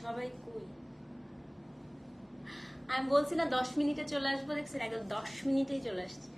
সবাই কই? আমি বলছি না দশ মিনিটে চলে আসব, দেখছেন একদম দশ মিনিটেই চলে আসছি।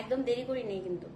একদম দেরি করি নেই কিন্তু।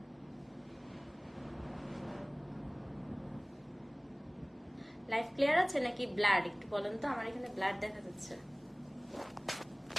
লাইফ ক্লিয়ার আছে নাকি ব্লাড একটু বলেন তো, আমার এখানে ব্লাড দেখা যাচ্ছে।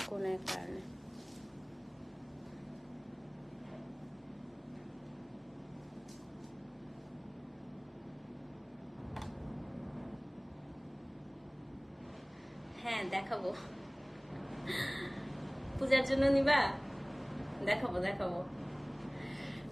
কোন এক কারণে। হ্যাঁ দেখাবো। পূজার জন্য নিবা? দেখাবো দেখাবো।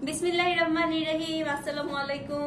বিসমিল্লাহ রহমান রহিম, আসসালামু আলাইকুম।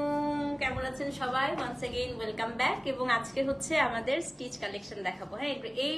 কেমন আছেন সবাই? ওয়ান্স এগেইন ওয়েলকাম ব্যাক এবং আজকে হচ্ছে আমাদের স্টিচ কালেকশন দেখাবো। হ্যাঁ এই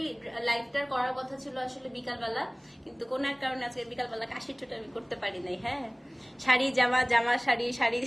লাইভটার করার কথা ছিল আসলে বিকালবেলা, কিন্তু কোনো এক কারণে আজকে বিকালবেলা কাশির চোট আমি করতে পারি নাই হ্যাঁ। শাড়ি, জামা জামা, শাড়ি শাড়ি।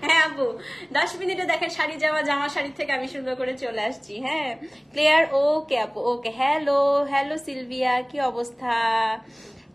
হ্যাঁ আপু দশ মিনিটে দেখেন শাড়ি জামা জামা শাড়ি থেকে আমি সুন্দর করে চলে আসছি হ্যাঁ। ক্লিয়ার ওকে আপু ওকে হ্যালো হ্যালো সিলভিয়া কি অবস্থা?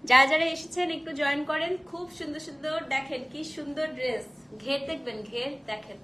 যারা যারা এসেছেন একটু জয়েন করেন। খুব সুন্দর সুন্দর, দেখেন কি সুন্দর ড্রেস ঘের দেখবেন, ঘের দেখেন।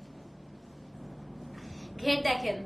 ঘের দেখেন।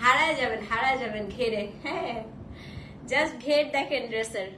হারায় যাবেন হারায় যাবেন ঘেরে হ্যাঁ। জাস্ট ঘের দেখেন ড্রেসের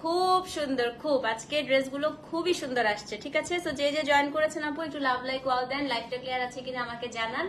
খুব সুন্দর, খুব। আজকে ড্রেসগুলো খুবই সুন্দর আসছে, ঠিক আছে? তো যে যে জয়েন করেছেন আপু, একটু লাভ লাইক ওয়াল দেন লাইফটা ক্লিয়ার আছে কিনা আমাকে জানান।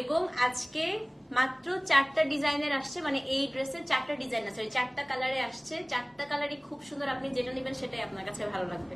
এবং আজকে মাত্র চারটা ডিজাইনের আসছে মানে এই ড্রেসের চারটা ডিজাইন আছে চারটা কালারে আসছে। চারটা কালারই খুব সুন্দর, আপনি যেটা নেবেন সেটাই আপনার কাছে ভালো লাগবে।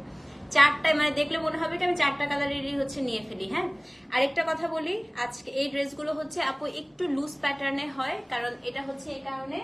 চারটায় মানে দেখলে মনে হবে কি আমি চারটা কালারেরই হচ্ছে নিয়ে ফেলি হ্যাঁ? আরেকটা কথা বলি, আজকে এই ড্রেসগুলো হচ্ছে আপু একটু লুজ প্যাটার্নে হয়, কারণ এটা হচ্ছে এই কারণে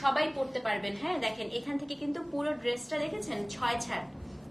সবাই পড়তে পারবেন হ্যাঁ? দেখেন, এখান থেকে কিন্তু পুরো ড্রেসটা দেখেছেন? ছয় ছাড়।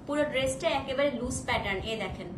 পুরো ড্রেসটা একেবারে লুজ প্যাটার্ন এ দেখেন।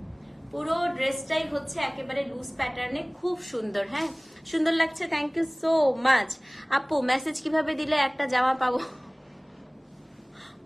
পুরো ড্রেসটাই হচ্ছে একেবারে লুজ প্যাটার্নে খুব সুন্দর হ্যাঁ? সুন্দর লাগছে থ্যাংক ইউ সো মাচ আপু মেসেজ কীভাবে দিলে একটা জামা পাবো?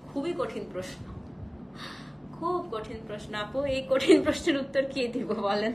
খুবই কঠিন প্রশ্ন। খুব কঠিন প্রশ্ন, আপু। এই কঠিন প্রশ্নের উত্তর কি দিব বলেন?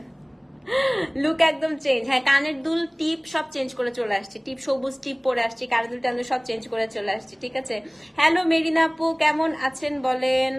লুক একদম চেঞ্জ হ্যাঁ কানের দুল টিপ সব চেঞ্জ করে চলে আসছি। টিপ সবুজ টিপ পরে আসছি, কানের দুল টানের সব চেঞ্জ করে চলে আসছি, ঠিক আছে? হ্যালো মেরিনা আপু, কেমন আছেন বলেন?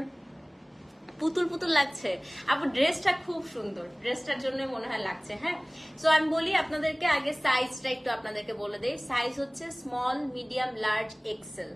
পুতুল পুতুল লাগছে। আপু ড্রেসটা খুব সুন্দর। ড্রেসটার জন্য মনে হয় লাগছে হ্যাঁ? সো আমি বলি আপনাদেরকে আগে সাইজটা একটু আপনাদেরকে বলে দেই। সাইজ হচ্ছে স্মল মিডিয়াম লার্জ এক্সেল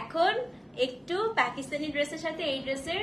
এখন একটু পাকিস্তানি ড্রেসের সাথে এই ড্রেসের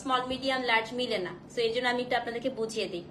স্মল মিডিয়াম লার্জ মিলে না। তো এই জন্য আমি একটু আপনাদেরকে বুঝিয়ে দিই।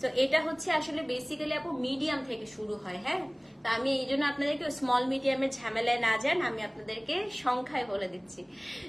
তো এটা হচ্ছে আসলে বেসিক্যালি আপু মিডিয়াম থেকে শুরু হয় হ্যাঁ? তো আমি এই জন্য আপনাদেরকে স্মল মিডিয়ামের ঝামেলায় না যান, আমি আপনাদেরকে সংখ্যায় বলে দিচ্ছি।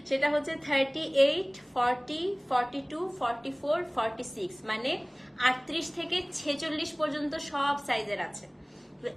সেটা হচ্ছে thirty eight forty forty two forty four forty six মানে আটত্রিশ থেকে ছেচল্লিশ পর্যন্ত সব সাইজের আছে।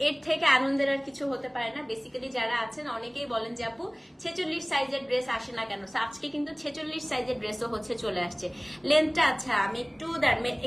এর থেকে আনন্দের আর কিছু হতে পারে না। বেসিক্যালি যারা আছেন, অনেকেই বলেন যে, আপু, ছেচল্লিশ সাইজের ড্রেস আসে না কেন? আজকে কিন্তু ছেচল্লিশ সাইজের ড্রেসও হচ্ছে, চলে আসছে। লেন্থটা আচ্ছা আমি একটু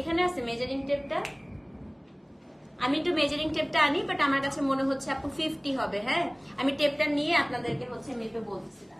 এখানে আছে মেজারিং টেপটা আমি একটু মেজারিং টেপটা আনি বাট আমার কাছে মনে হচ্ছে, আপু ফিফটি হবে। হ্যাঁ? আমি টেপটা নিয়ে আপনাদেরকে হচ্ছে মেপে বলতেছি দাঁড়ান।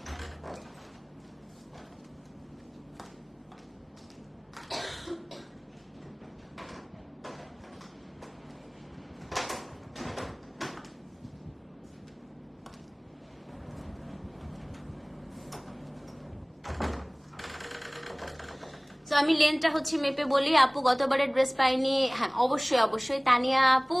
তো আমি লেনটা হচ্ছে মেপে বলি, আপু গতবারের ড্রেস পাইনি। হ্যাঁ অবশ্যই অবশ্যই। তানিয়া আপু,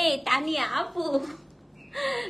এই তানিয়া আপু।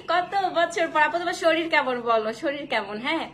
কত বছর পর, আপু তোমার শরীর কেমন বলো? শরীর কেমন হ্যাঁ?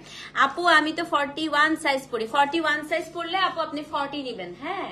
আপু, আমি তো ফর্টি ওয়ান সাইজ পরি। ফর্টি ওয়ান সাইজ পরলে আপু আপনি ফর্টি নিবেন হ্যাঁ?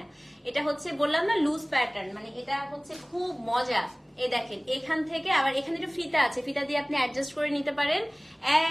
এটা হচ্ছে বললাম না লুজ প্যাটার্ন মানে এটা হচ্ছে খুব মজা। এই দেখেন, এখান থেকে আবার এখানে একটু ফিতা আছে, ফিতা দিয়ে আপনি অ্যাডজাস্ট করে নিতে পারেন।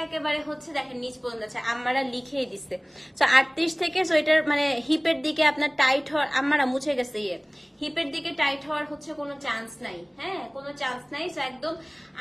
একেবারে হচ্ছে দেখেন, নিচ পর্যন্ত আছে। আমরা লিখেই দিচ্ছে তো আটত্রিশ থেকে এটার মানে হিপের দিকে আপনার টাইট হওয়ার আমরা মুছে গেছে ইয়ে। হিপের দিকে টাইট হওয়ার হচ্ছে কোনো চান্স নাই। হ্যাঁ কোনো চান্স নাই। তো একদম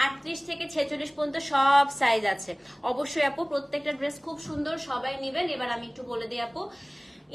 আটত্রিশ থেকে ছেচল্লিশ পর্যন্ত সব সাইজ আছে। অবশ্যই আপু, প্রত্যেকটা ড্রেস খুব সুন্দর, সবাই নেবেন। এবার আমি একটু বলে দিই আপু।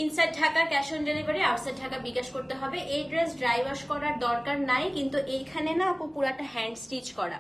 Inside Dhaka cash on delivery outside Dhaka bKash করতে হবে। এই ড্রেস ড্রাই ওয়াশ করার দরকার নাই, কিন্তু এইখানে না আপু পুরাটা হ্যান্ড স্টিচ করা।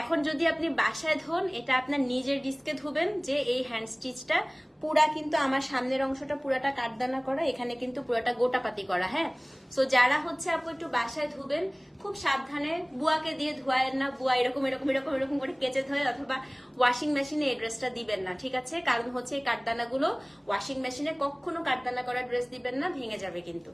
এখন যদি আপনি বাসায় ধোন, এটা আপনার নিজের ডিস্কে ধুবেন যে এই হ্যান্ড স্টিচটা পুরা কিন্তু আমার সামনের অংশটা পুরাটা কাটদানা করা এখানে কিন্তু পুরাটা গোটাপাতি করা হ্যাঁ? সো যারা হচ্ছে আপু একটু বাসায় ধুবেন খুব সাবধানে বুয়াকে দিয়ে ধোয়ায়েন না বুয়া এরকম এরকম এরকম এরকম করে কেচে ধোয় অথবা ওয়াশিং মেশিনে এই ড্রেসটা দিবেন না ঠিক আছে? কারণ হচ্ছে এই কাঠদানাগুলো ওয়াশিং মেশিনে কখনো কাঠদানা করা ড্রেস দিবেন না ভেঙে যাবে কিন্তু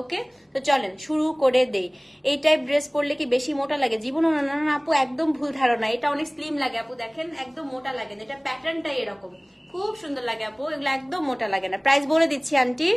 ওকে তো চলেন শুরু করে দেই। এই টাইপ ড্রেস পরলে কি বেশি মোটা লাগে? জীবনও না না না, আপু একদম ভুল ধারণা। এটা অনেক স্লিম লাগে আপু দেখেন একদম মোটা লাগে না। এটা প্যাটার্নটাই এরকম। খুব সুন্দর লাগে আপু, এগুলো একদম মোটা লাগে না। প্রাইস বলে দিচ্ছি আন্টি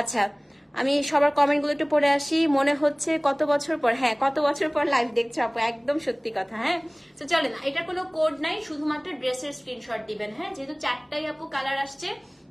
আচ্ছা আমি সবার কমেন্টগুলো একটু পড়ে আসি। মনে হচ্ছে কত বছর পর হ্যাঁ কত বছর পর লাইভ দেখছ আপু, একদম সত্যি কথা হ্যাঁ? তো চলেন এটা কোনো কোড নাই, শুধুমাত্র ড্রেসের স্ক্রিনশট দিবেন হ্যাঁ? যেহেতু চারটাই আপু কালার আসছে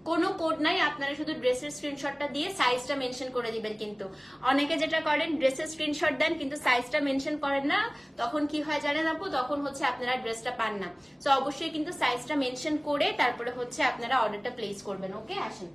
কোনো কোড নাই, আপনারা শুধু ড্রেসের স্ক্রিনশটটা দিয়ে সাইজটা মেনশন করে দিবেন কিন্তু। অনেকে যেটা করেন ড্রেসের স্ক্রিনশট দেন, কিন্তু সাইজটা মেনশন করেন না। তখন কি হয় জানেন আপু? তখন হচ্ছে আপনারা ড্রেসটা পান না। তো অবশ্যই কিন্তু সাইজটা মেনশন করে তারপরে হচ্ছে আপনারা অর্ডারটা প্লেস করবেন ওকে আসেন।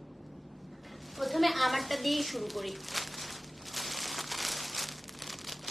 প্রথমে আমারটা দিয়েই শুরু করি।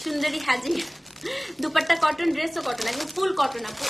সুন্দরী হাজি দুপাট্টা কটন ড্রেসও কটন একদম ফুল কটন আপু।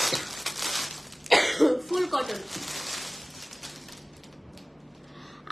ফুল কটন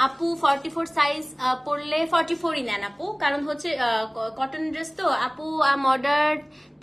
আপু ফর্টি ফোর সাইজ পরলে ফর্টি ফোরই নেন আপু। কারণ হচ্ছে কটন ড্রেস তো, আপু আম অর্ডার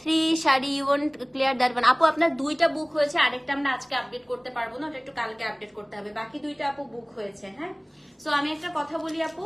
থ্রি শাড়ি ইউন ক্লিয়ার দ্যাট ওয়ান আপু, আপনার দুইটা বুক হয়েছে, আরেকটা আমরা আজকে আপডেট করতে পারব না, ওটা একটু কালকে আপডেট করতে হবে। বাকি দুইটা আপু বুক হয়েছে হ্যাঁ? সো আমি একটা কথা বলি আপু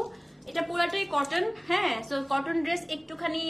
এটা পুরাটাই কটন হ্যাঁ? সো কটন ড্রেস একটুখানি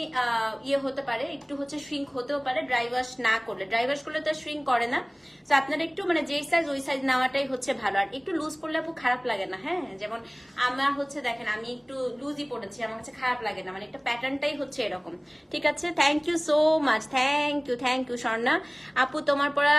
ইয়ে হতে পারে, একটু হচ্ছে শ্রিঙ্ক হতেও পারে ড্রাই ওয়াশ না করলে। ড্রাই ওয়াশ করলে তো শ্রিঙ্ক করে না। তো আপনারা একটু মানে যেই সাইজ ওই সাইজ নেওয়াটাই হচ্ছে ভালো। আর একটু লুজ পড়লে আপু খারাপ লাগে না হ্যাঁ? যেমন আমার হচ্ছে, দেখেন, আমি একটু লুজই পড়েছি আমার কাছে খারাপ লাগে না। মানে একটা প্যাটার্নটাই হচ্ছে এরকম। ঠিক আছে? Thank you so much thank you thank you Swarna. আপু, তোমার পরা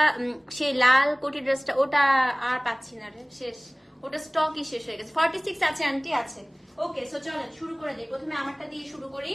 সেই লাল কোটি ড্রেসটা ওটা আর পাচ্ছি না রে, শেষ। ওটা স্টকই শেষ হয়ে গেছে। ফর্টি সিক্স আছে আন্টি আছে। ওকে সো চলেন শুরু করে দিই। প্রথমে আমারটা দিয়ে শুরু করি।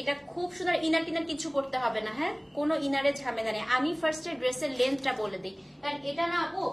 এটা খুব সুন্দর ইনার টিনার কিছু করতে হবে না হ্যাঁ? কোনো ইনারের ঝামেলা নেই। আমি ফার্স্টে ড্রেসের লেন্থটা বলে দিই। কারণ এটা না আপু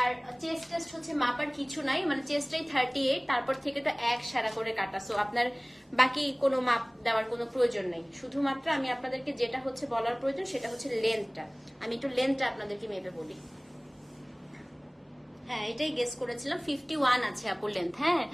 আর চেস্ট টেস্ট হচ্ছে মাপার কিছু নাই। মানে চেস্টটাই থার্টি এইট তারপর থেকে তো এক সারা করে কাটা। সো আপনার বাকি কোনো মাপ দেওয়ার কোনো প্রয়োজন নেই। শুধুমাত্র আমি আপনাদেরকে যেটা হচ্ছে বলার প্রয়োজন, সেটা হচ্ছে লেন্থটা আমি একটু লেন্থটা আপনাদেরকে মেপে বলি। হ্যাঁ এটাই গেস করেছিলাম। ফিফটি ওয়ান আছে আপুর লেন্থ হ্যাঁ?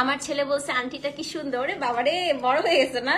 আমার ছেলে বলছে, আন্টিটা কি সুন্দর? রে বাবারে, বড় হয়ে গেছে না?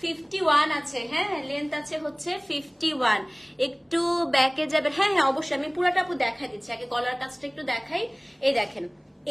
ফিফটি ওয়ান আছে হ্যাঁ? লেন্থ আছে হচ্ছে ফিফটি ওয়ান একটু ব্যাকে যাবে হ্যাঁ হ্যাঁ অবশ্যই, আমি পুরাটা আপু দেখা দিচ্ছি। আগে গলার কাজটা একটু দেখাই। এই দেখেন,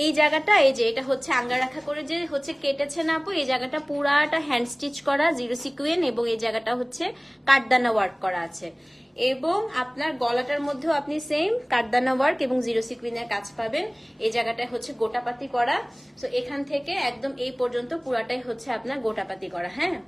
এই জায়গাটা, এই যে, এটা হচ্ছে আঙ্গা রাখা করে যে হচ্ছে কেটেছে না আপু, এই জায়গাটা পুরাটা হ্যান্ড স্টিচ করা জিরো সিকুয়েন এবং এই জায়গাটা হচ্ছে কাঠদানা ওয়ার্ক করা আছে। এবং আপনার গলাটার মধ্যেও আপনি সেম কাঠদানা ওয়ার্ক এবং জিরো সিকুইনের কাজ পাবেন। এই জায়গাটায় হচ্ছে গোটাপাতি করা। তো এখান থেকে একদম এই পর্যন্ত পুরাটাই হচ্ছে আপনার গোটাপাতি করা হ্যাঁ?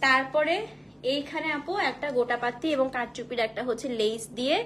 তারপরে এইখানে আপু একটা গোটাপাতি এবং কাঠচুপির একটা হচ্ছে লেস দিয়ে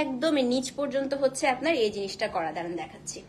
একদম নিচ পর্যন্ত হচ্ছে আপনার এই জিনিসটা করা। দাঁড়ান দেখাচ্ছি।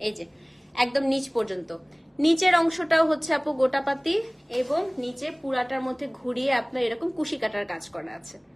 এই যে, একদম নিচ পর্যন্ত। নিচের অংশটাও হচ্ছে আপু গোটাপাতি এবং নিচে পুরাটার মধ্যে ঘুরিয়ে আপনার এরকম কুশি কাটার কাজ করা আছে।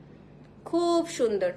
খুব সুন্দর।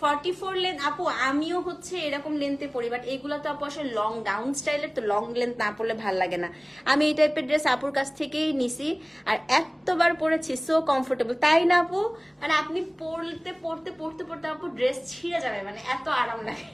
ফর্টি ফোর লেন্থ আপু, আমিও হচ্ছে এরকম লেন্থে পরি বাট এগুলো তো আপু আসলে লং ডাউন স্টাইলের তো লং লেন্থ না পড়লে ভালো লাগে না। আমি এই টাইপের ড্রেস আপুর কাছ থেকেই নিছি, আর এতবার পরেছি সো কমফোর্টেবল তাই না আপু? মানে আপনি পরতে পড়তে পড়তে পড়তে আপু ড্রেস ছিঁড়ে যাবে মানে এত আরাম লাগে।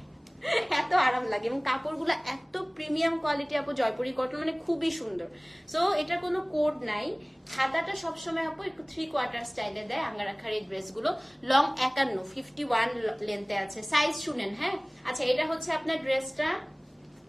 এত আরাম লাগে এবং কাপড়গুলো এত প্রিমিয়াম কোয়ালিটি আপু জয়পুরি কটন মানে খুবই সুন্দর। সো এটার কোনো কোড নাই। খাতাটা সবসময় আপু একটু থ্রি কোয়ার্টার স্টাইলে দেয় আঙ্গা রাখার এই ড্রেসগুলো লং একান্ন ফিফটি ওয়ান লেন্থে আছে। সাইজ শুনেন হ্যাঁ? আচ্ছা এটা হচ্ছে আপনার ড্রেসটা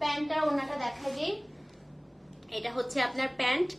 প্যান্টটা ওনাটা দেখা দিই। এটা হচ্ছে আপনার প্যান্ট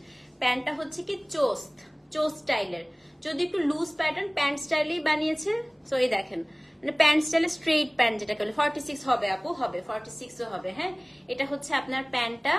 প্যান্টটা হচ্ছে কি চোস্ত চোস স্টাইলের যদি একটু লুজ প্যাটার্ন প্যান্ট স্টাইলেই বানিয়েছে সো এই দেখেন। মানে প্যান্ট স্টাইলে স্ট্রেইট প্যান্ট যেটা বলে ফর্টি সিক্স হবে আপু, হবে ফর্টি সিক্সও হবে হ্যাঁ? এটা হচ্ছে আপনার প্যান্টটা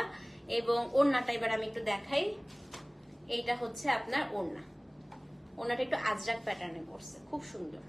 এবং ওড়নাটা এবার আমি একটু দেখাই। এইটা হচ্ছে আপনার ওড়না। ওড়নাটা একটু আজরাক প্যাটার্নে করছে, খুব সুন্দর।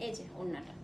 এই যে ওড়নাটা।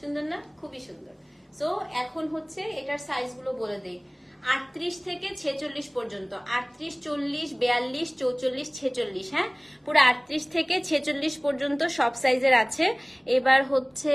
সুন্দর না? খুবই সুন্দর। সো এখন হচ্ছে এটার সাইজগুলো বলে দেই। আটত্রিশ থেকে ছেচল্লিশ পর্যন্ত। আটত্রিশ, চল্লিশ, বিয়াল্লিশ, চৌচল্লিশ, ছেচল্লিশ হ্যাঁ? পুরো আটত্রিশ থেকে ছেচল্লিশ পর্যন্ত সব সাইজের আছে। এবার হচ্ছে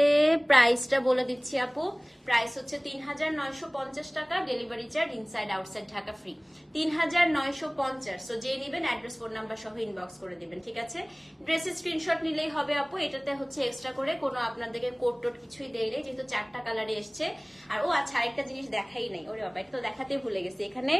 প্রাইসটা বলে দিচ্ছি আপু। প্রাইস হচ্ছে তিন হাজার নয়শো পঞ্চাশ টাকা, delivery charge inside, outside, Dhaka free. তিন হাজার নয়শো পঞ্চাশ। তো যে নেবেন অ্যাড্রেস, ফোন নাম্বার সহ ইনবক্স করে দিবেন, ঠিক আছে? ড্রেসের স্ক্রিনশট নিলেই হবে আপু। এটাতে হচ্ছে এক্সট্রা করে কোনো আপনাদেরকে কোট টোট কিছুই দেয় নেই, যেহেতু চারটা কালারে এসছে। আর ও আচ্ছা আরেকটা জিনিস দেখাই নাই। ওরে বাবা, এটা তো দেখাতে ভুলে গেছি। এখানে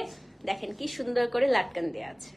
দেখেন কি সুন্দর করে লাটকান দেওয়া আছে।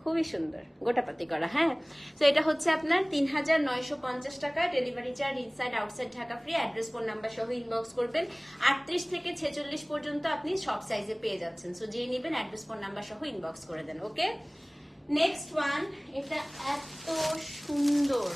খুবই সুন্দর গোটাপাতি করা হ্যাঁ? তো এটা হচ্ছে আপনার তিন হাজার নয়শো পঞ্চাশ টাকা। Delivery charge inside outside Dhaka free address phone number সহ ইনবক্স করবেন। আটত্রিশ থেকে ছেচল্লিশ পর্যন্ত আপনি সব সাইজে পেয়ে যাচ্ছেন। সো যেই নেবেন অ্যাড্রেস ফোন নাম্বার সহ ইনবক্স করে দেন ওকে নেক্সট ওয়ান এটা এত সুন্দর।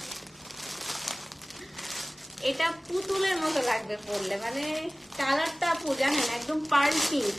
এটা পুতুলের মতো লাগবে পরলে মানে কালারটা আপু জানেন, একদম পার্ল পিঙ্ক।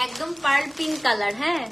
একদম পার্ল পিঙ্ক কালার হ্যাঁ?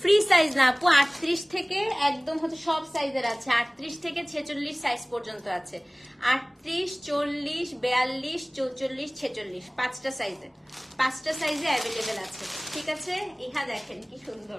ফ্রি সাইজ না আপু, আটত্রিশ থেকে একদম হচ্ছে সব সাইজের আছে। আটত্রিশ থেকে ছেচল্লিশ সাইজ পর্যন্ত আছে। আটত্রিশ, চল্লিশ, বিয়াল্লিশ, চৌচল্লিশ, ছেচল্লিশ, পাঁচটা সাইজে। পাঁচটা সাইজে অ্যাভেলেবেল আছে। ঠিক আছে? ইহা দেখেন কি সুন্দর।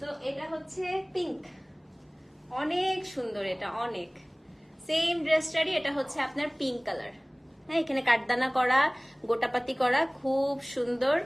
তো এটা হচ্ছে পিঙ্ক। অনেক সুন্দর এটা, অনেক। সেম ড্রেসটারই এটা হচ্ছে আপনার পিঙ্ক কালার হ্যাঁ এখানে কাঠদানা করা, গোটাপাতি করা, খুব সুন্দর।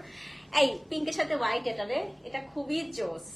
এই পিঙ্কের সাথে হোয়াইট এটা রে, এটা খুবই জোস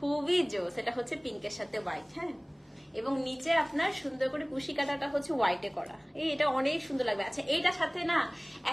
খুবই জোস। এটা হচ্ছে পিঙ্কের সাথে হোয়াইট হ্যাঁ। এবং নিচে আপনার সুন্দর করে কুশি কাটাটা হচ্ছে হোয়াইটে করা। এই, এটা অনেক সুন্দর লাগবে। আচ্ছা এইটার সাথে না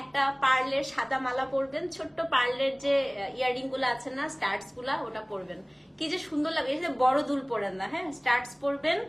একটা পার্লের সাদা মালা পরবেন। ছোট্ট পার্লের যে ইয়ারিংগুলো আছে না স্টার্টসগুলা, ওটা পরবেন। কি যে সুন্দর লাগবে এই যে বড় দুল পরেন না হ্যাঁ? স্টার্টস পরবেন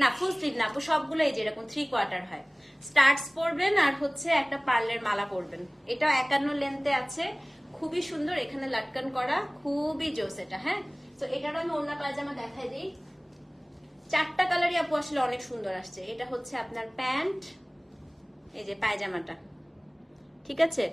না ফুল স্লিভ না আপু সবগুলো এই যে এরকম থ্রি কোয়ার্টার হয়। স্টার্টস পরবেন আর হচ্ছে একটা পার্লের মালা পরবেন এটা একান্ন লেন্থে আছে, খুবই সুন্দর, এখানে লাটকান করা, খুবই জোস এটা হ্যাঁ? তো এটার আমি অন্য পায়জামা দেখাই দিই। চারটা কালারই আপু আসলে অনেক সুন্দর আসছে। এটা হচ্ছে আপনার প্যান্ট, এই যে পায়জামাটা। ঠিক আছে?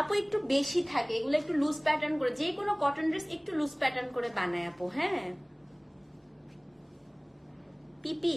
আপু একটু বেশি থাকে, এগুলো একটু লুজ প্যাটার্ন করে, যে কোনো কটন ড্রেস একটু লুজ প্যাটার্ন করে বানায় আপু হ্যাঁ? পিপি,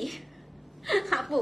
আপু,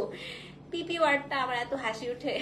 পিপি ওয়ার্ডটা আমার এত হাসি উঠে।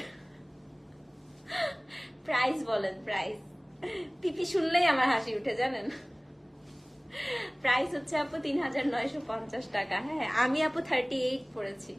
প্রাইস বলেন প্রাইস পিপি শুনলেই আমার হাসি উঠে, জানেন? প্রাইস হচ্ছে আপু তিন হাজার নয়শো পঞ্চাশ টাকা হ্যাঁ? আমি আপু থার্টি এইট পড়েছি।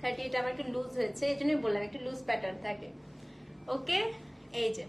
থার্টি এইট আমার একটু লুজ হয়েছে, এই জন্যই বললাম, একটু লুজ প্যাটার্ন থাকে। ওকে এই যে।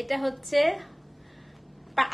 এটা হচ্ছে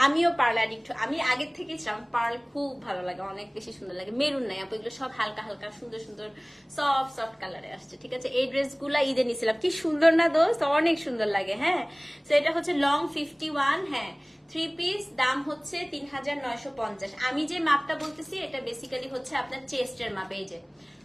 আমিও পার্ল অ্যাডিক্ট আমি আগের থেকেই ছিলাম, পার্ল খুব ভালো লাগে, অনেক বেশি সুন্দর লাগে। মেরুন নাই, আপু, এগুলো সব হালকা হালকা, সুন্দর সুন্দর সফট সফট কালারে আসছে, ঠিক আছে? এই ড্রেসগুলা ঈদে নিয়েছিলাম কি সুন্দর না দোস্ত? অনেক সুন্দর লাগে হ্যাঁ? তো এটা হচ্ছে লং ফিফটি ওয়ান হ্যাঁ? থ্রি পিস দাম হচ্ছে তিন হাজার নয়শো পঞ্চাশ। আমি যে মাপটা বলতেছি, এটা বেসিক্যালি হচ্ছে আপনার চেস্টের মাপ, এই যে।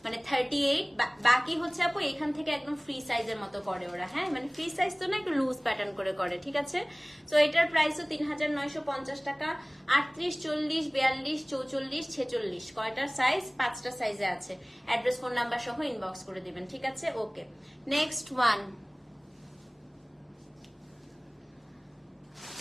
মানে থার্টি এইট বাকি হচ্ছে আপু এখান থেকে একদম ফ্রি সাইজের মতো করে ওরা হ্যাঁ? মানে ফ্রি সাইজ তো না, একটু লুজ প্যাটার্ন করে করে, ঠিক আছে? তো এটার প্রাইসও তিন হাজার নয়শো পঞ্চাশ টাকা, আটত্রিশ, চল্লিশ, বিয়াল্লিশ, চৌচল্লিশ, ছেচল্লিশ। কয়টার সাইজ পাঁচটা সাইজে আছে। অ্যাড্রেস ফোন নাম্বার সহ ইনবক্স করে দিবেন, ঠিক আছে? ওকে নেক্সট ওয়ান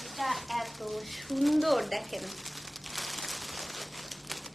এটা এত সুন্দর, দেখেন।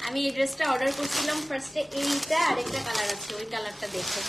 আমি এই ড্রেসটা অর্ডার করছিলাম ফার্স্টে এইটা আর একটা কালার আছে, ওই কালারটা দেখে।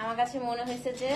আমার কাছে মনে হয়েছে যে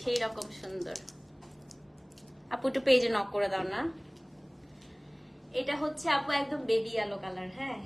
সেই রকম সুন্দর। আপু একটু পেজে নক করে দাও না। এটা হচ্ছে আপু একদম বেবি আলো কালার হ্যাঁ?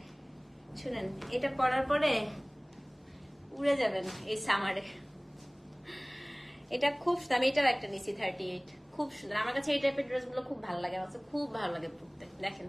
শুনেন, এটা পরার পরে উড়ে যাবেন এই সামারে এটা খুব আমি এটাও একটা নিছি থার্টি এইট খুব সুন্দর, আমার কাছে এই টাইপের ড্রেসগুলো খুব ভালো লাগে, আমার খুব ভালো লাগে পড়তে দেখেন।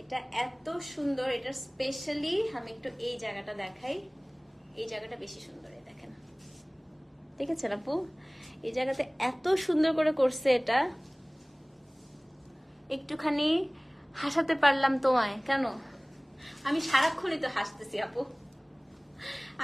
এটা এত সুন্দর, এটা স্পেশালি আমি একটু এই জায়গাটা দেখাই। এই জায়গাটা বেশি সুন্দর, এই দেখেন। দেখেছেন আপু? এই জায়গাতে এত সুন্দর করে করছে এটা। একটুখানি হাসাতে পারলাম তোমায়, কেন? আমি সারাক্ষণই তো হাসতেছি আপু।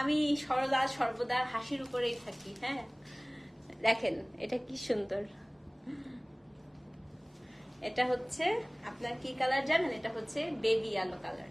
আমি সরদা সর্বদা হাসির উপরেই থাকি হ্যাঁ? দেখেন, এটা কি সুন্দর। এটা হচ্ছে আপনার কি কালার জানেন? এটা হচ্ছে বেবি আলো কালার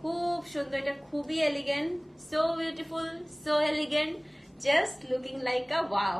খুব সুন্দর এটা খুবই elegant so beautiful so elegant just looking like a wow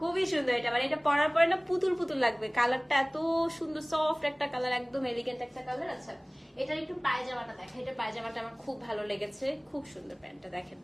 খুবই সুন্দর এটা মানে এটা পরার পরে না পুতুল পুতুল লাগবে। কালারটা এত সুন্দর সফট একটা কালার একদম এলিগেন্ট একটা কালার আচ্ছা এটার একটু পায়জামাটা দেখেন। এটা পায়জামাটা আমার খুব ভালো লেগেছে। খুব সুন্দর প্যান্টটা দেখেন।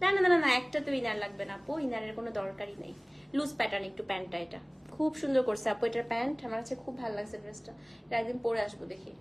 না না না না, না একটা তো ইনার লাগবে না আপু। ইনারের কোনো দরকারই নেই। লুজ প্যাটার্ন একটু প্যান্টটা এটা। খুব সুন্দর করছে। আপু, এটার প্যান্ট, আমার কাছে খুব ভালো লাগছে ড্রেসটা। এটা একদিন পরে আসব দেখি।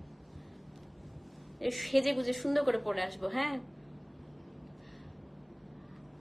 সেজে গুজে সুন্দর করে পরে আসব হ্যাঁ?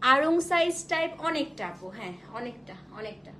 আড়ং সাইজ টাইপ অনেকটা, আপু হ্যাঁ অনেকটা অনেকটা।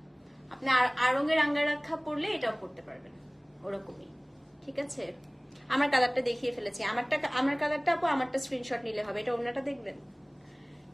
আপনি আর- আড়ংয়ের আঙ্গারাক্ষা পরলে এটাও পরতে পারবেন, ওরকমই। ঠিক আছে? আমার কালারটা দেখিয়ে ফেলেছি। আমারটা, আমার কালারটা আপু, আমারটা স্ক্রিনশট নিলে হবে। এটা অন্যটা দেখবেন?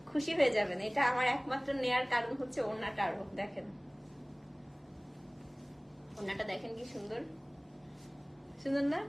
খুশি হয়ে যাবেন। এটা আমার একমাত্র নেয়ার কারণ হচ্ছে ওড়নাটা আরও দেখেন। ওড়নাটা দেখেন কি সুন্দর। সুন্দর না?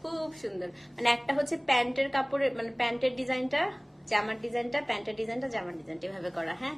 খুব সুন্দর। মানে একটা হচ্ছে প্যান্টের কাপড়ের মানে প্যান্টের ডিজাইনটা, জামার ডিজাইনটা, প্যান্টের ডিজাইনটা, জামার ডিজাইনটা, এভাবে করা হ্যাঁ?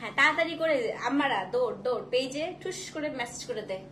হ্যাঁ তাড়াতাড়ি করে আমারা দৌড় দৌড় পেজে ঠুস করে মেসেজ করে দেয়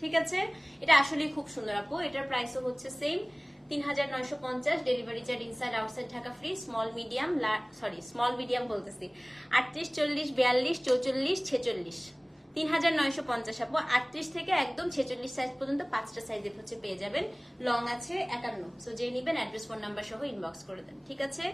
ঠিক আছে? এটা আসলেই খুব সুন্দর আপু, এটার প্রাইসও হচ্ছে সেম তিন হাজার নয়শো পঞ্চাশ delivery charge inside outside Dhaka free small medium sorry small medium বলতেছি, আটত্রিশ, চল্লিশ, বিয়াল্লিশ, চৌচল্লিশ, ছেচল্লিশ। তিন হাজার নয়শো পঞ্চাশ আপু। আটত্রিশ থেকে একদম ছেচল্লিশ সাইজ পর্যন্ত পাঁচটা সাইজের হচ্ছে পেয়ে যাবেন। লং আছে একান্ন। সো যে নিবেন অ্যাড্রেস ফোন নাম্বার সহ ইনবক্স করে দেন। ঠিক আছে?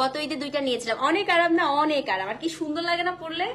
গত ঈদে দুইটা নিয়েছিলাম। অনেক আরাম না, অনেক আরাম। আর কি সুন্দর লাগে না পড়লে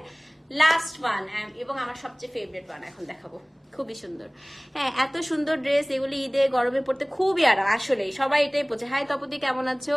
লাস্ট ওয়ান এবং আমার সবচেয়ে ফেভারিট ওয়ান এখন দেখাবো। খুবই সুন্দর। হ্যাঁ এত সুন্দর ড্রেস এগুলি ঈদে, গরমে পড়তে খুবই আরাম। আসলেই, সবাই এটাই পড়ছে হাই তপতি, কেমন আছো?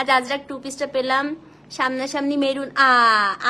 আজ আজরাক টু পিসটা পেলাম। সামনাসামনি মেরুন আ,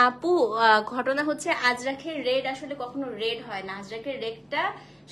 আপু ঘটনা হচ্ছে আজরাখের রেড আসলে কখনো রেড হয় না। আজরাখের রেডটা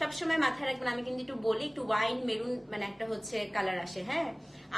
সবসময় মাথায় রাখবেন, আমি কিন্তু একটু বলি, একটু ওয়াইন মেরুন মানে একটা হচ্ছে কালার আসে হ্যাঁ?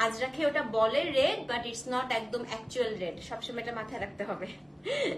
আজরাখে ওটা বলে রেড বাট ইটস নট একদম অ্যাকচুয়াল রেড, সবসময় এটা মাথায় রাখতে হবে।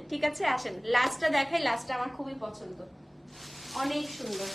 ঠিক আছে, আসেন। লাস্টটা দেখাই লাস্টটা আমার খুবই পছন্দ। অনেক সুন্দর।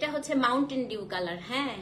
এটা হচ্ছে মাউন্টেন ডিউ কালার হ্যাঁ।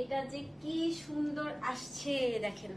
এটা যে কি সুন্দর আসছে, দেখেন।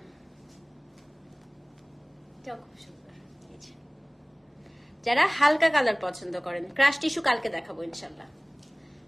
যারা হালকা কালার পছন্দ করেন ক্রাশ টিস্যু কালকে দেখাবো ইনশাল্লাহ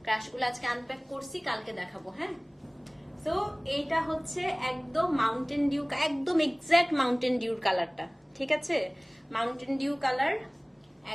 ক্রাশগুলো আজকে আনপ্যাক করছি, কালকে দেখাবো হ্যাঁ। তো এটা হচ্ছে একদম মাউন্টেন ডিউ একদম এক্সাক্ট মাউন্টেন ডিউর কালারটা ঠিক আছে? মাউন্টেন ডিউ কালার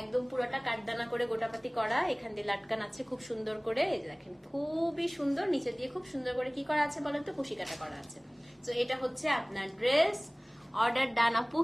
একদম পুরোটা কাঠদানা করে গোটাপাতি করা, এখান দিয়ে লাটকান আছে খুব সুন্দর করে, এই দেখেন, খুবই সুন্দর, নিচে দিয়ে খুব সুন্দর করে কি করা আছে বলেন তো কুশি কাটা করা আছে। তো এটা হচ্ছে আপনার ড্রেস অর্ডার ডান আপু।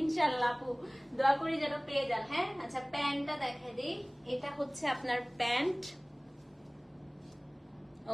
ইনশাল্লাহ আপু, দোয়া করি যেন পেয়ে যান হ্যাঁ? আচ্ছা প্যান্টটা দেখাই দিই। এটা হচ্ছে আপনার প্যান্ট।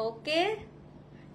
ওকে।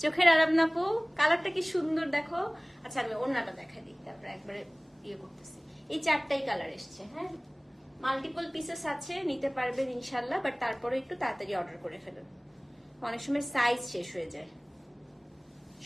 চোখের আরাম না, আপু? কালারটা কি সুন্দর, দেখো। আচ্ছা আমি ওড়নাটা দেখাই দিই, তারপরে একবারে ইয়ে করতেছি। এই চারটাই কালার এসছে হ্যাঁ? মাল্টিপল পিসেস আছে, নিতে পারবেন ইনশাল্লাহ বাট তারপরে একটু তাড়াতাড়ি অর্ডার করে ফেলুন। অনেক সময় সাইজ শেষ হয়ে যায়।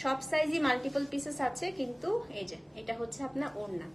সব সাইজই মাল্টিপল পিসেস আছে, কিন্তু এই যে, এটা হচ্ছে আপনার ওড়না।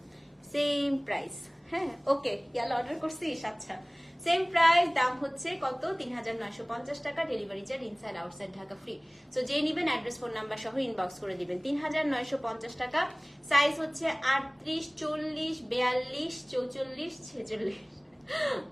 সেম প্রাইস হ্যাঁ? ওকে ইয়াল অর্ডার করছিস? আচ্ছা। সেম প্রাইস দাম হচ্ছে কত? তিন হাজার নয়শো পঞ্চাশ টাকা delivery charge inside outside Dhaka free so যে নিবেন অ্যাড্রেস ফোন নাম্বার সহ ইনবক্স করে দিবেন। তিন হাজার নয়শো পঞ্চাশ টাকা সাইজ হচ্ছে আটত্রিশ, চল্লিশ, বিয়াল্লিশ, চৌচল্লিশ, ছেচল্লিশ।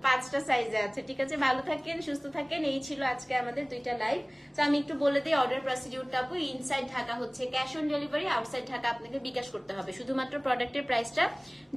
পাঁচটা সাইজে আছে, ঠিক আছে? ভালো থাকেন, সুস্থ থাকেন। এই ছিল আজকে আমাদের দুইটা লাইভ তো আমি একটু বলে দিই অর্ডার প্রসিডিউরটা আপু ইনসাইড ঢাকা হচ্ছে cash on delivery outside Dhaka আপনাকে বিকাশ করতে হবে। শুধুমাত্র প্রোডাক্টের প্রাইসটা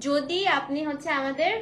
যদি আপনি হচ্ছে আমাদের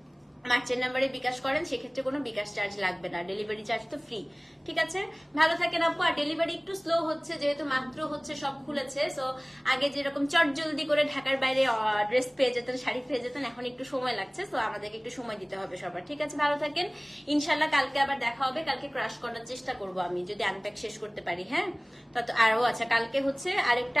মার্চের নাম্বারে বিকাশ করেন সেক্ষেত্রে কোনো বিকাশ চার্জ লাগবে না। ডেলিভারি চার্জ তো ফ্রি ঠিক আছে? ভালো থাকেন আপু, আর ডেলিভারি একটু স্লো হচ্ছে, যেহেতু মাত্র হচ্ছে সব খুলেছে সো আগে যেরকম চট জলদি করে ঢাকার বাইরে ড্রেস পেয়ে যেতেন, শাড়ি পেয়ে যেতেন, এখন একটু সময় লাগছে তো আমাদেরকে একটু সময় দিতে হবে সবার, ঠিক আছে? ভালো থাকেন। ইনশাল্লাহ কালকে আবার দেখা হবে, কালকে ক্রাশ করার চেষ্টা করব আমি, যদি আনপ্যাক শেষ করতে পারি হ্যাঁ? তত আরও আচ্ছা কালকে হচ্ছে আরেকটা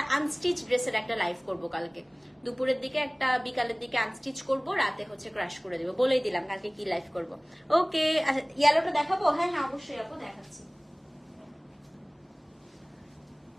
আনস্টিচ ড্রেসের একটা লাইভ করব কালকে। দুপুরের দিকে একটা, বিকালের দিকে আনস্টিচ করব, রাতে হচ্ছে ক্রাশ করে দেবো, বলেই দিলাম কালকে কি লাইভ করব। ওকে আচ্ছা ইয়েলোটা দেখাবো? হ্যাঁ হ্যাঁ অবশ্যই আপু, দেখাচ্ছি।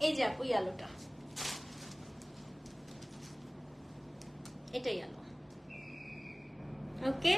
এই যে আপু আলোটা। এটাই আলো। ওকে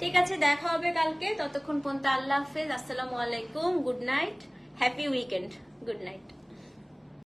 ঠিক আছে, দেখা হবে কালকে। ততক্ষণ পর্যন্ত আল্লাহ হাফেজ। আসসালামু আলাইকুম। Good night happy weekend good night